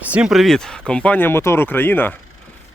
Всім привіт! Компанія Мотор Україна.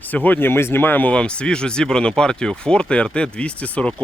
Сьогодні ми знімаємо вам свіжу зібрану партію Ford RT 240.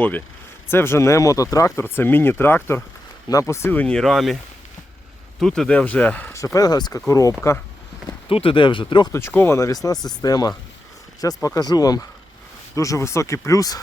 Це вже не мототрактор, це міні-трактор на посиленій рамі. Тут іде вже шепенговська коробка. Тут іде вже трьохточкова навісна система. Зараз покажу вам дуже високий плюс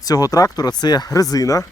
цього трактора. Це резина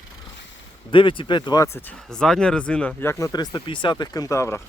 9,520. Задня резина, як на 350-х кентаврах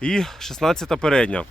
і 16 передня.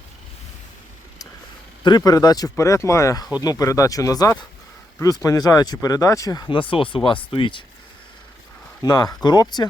Три передачі вперед має, одну передачу назад, плюс поніжаючі передачі. Насос у вас стоїть на коробці,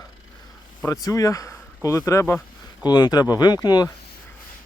працює, коли треба, коли не треба, вимкнули.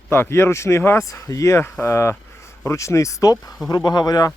Так, є ручний газ, є е, ручний стоп, грубо говоря, е,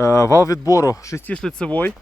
вал відбору 6-шліцевий,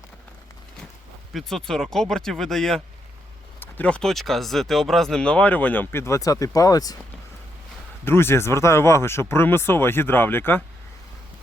540 обертів видає. Трьохточка з Т-образним наварюванням під 20-й палець. Друзі, звертаю увагу, що примусова гідравліка.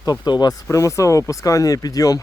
Тобто у вас примусове опускання і підйом.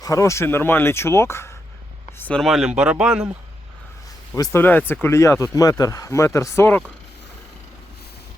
Хороший нормальний чулок з нормальним барабаном. Виставляється колія тут метр, метр 40.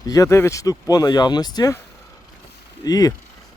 Є 9 штук по наявності. І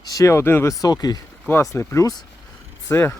ще один високий класний плюс це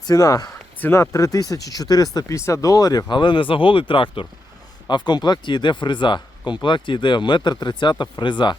ціна. Ціна 3450 доларів, але не за голий трактор, а в комплекті йде фреза. В комплекті йде 1,30 м фреза.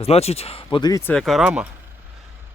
Значить, подивіться, яка рама.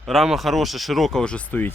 Рама хороша, широка вже стоїть.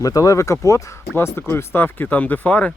Металевий капот, пластикові вставки там де фари.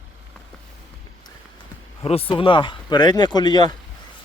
Розсувна передня колія.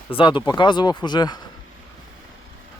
Ззаду показував уже.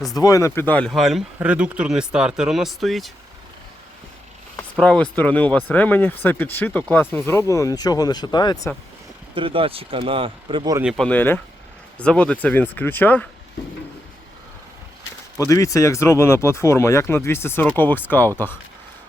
Здвоєна педаль гальм, редукторний стартер у нас стоїть. Правої сторони у вас ремені, все підшито, класно зроблено, нічого не шатається. Три датчика на приборній панелі. Заводиться він з ключа. Подивіться, як зроблена платформа, як на 240-х скаутах.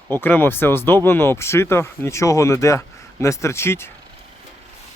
Окремо все оздоблено, обшито, нічого ніде не стерчить.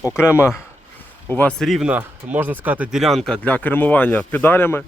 Окремо у вас рівна, можна сказати, ділянка для кермування педалями.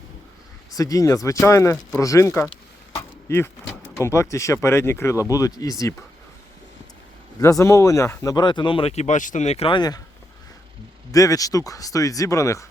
Сидіння звичайне, пружинка. І комплекті ще передні крила будуть і зіп. Для замовлення набирайте номер, який бачите на екрані. 9 штук стоїть зібраних,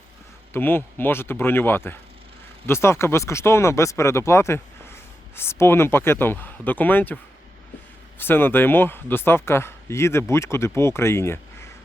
тому можете бронювати. Доставка безкоштовна, без передоплати, з повним пакетом документів. Все надаємо. Доставка їде будь-куди по Україні.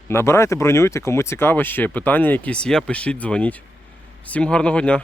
Набирайте, бронюйте, кому цікаво ще питання якісь є, пишіть, дзвоніть. Всім гарного дня!